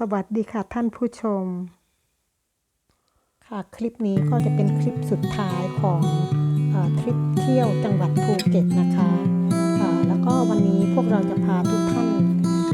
สวัสดีค่ะท่านผู้ชม ค่ะคลิปนี้ก็จะเป็นคลิปสุดท้ายของอทริปเที่ยวจังหวัดภูเก็ตนะคะะแล้วก็วันนี้พวกเราจะพาทุกท่าน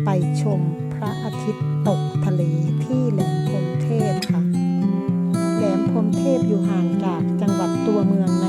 ไปชมพระอาทิตย์ตกทะเลที่แหลมพมเทพค่ะ แหลมพมเทพอยู่ห่างจากจังหวัดตัวเมืองใน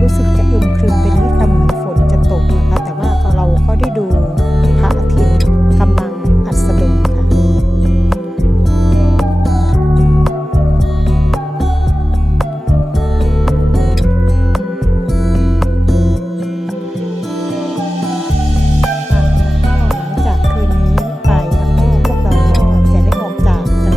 รู้สึกจะอึมครึมเป็นวิกำ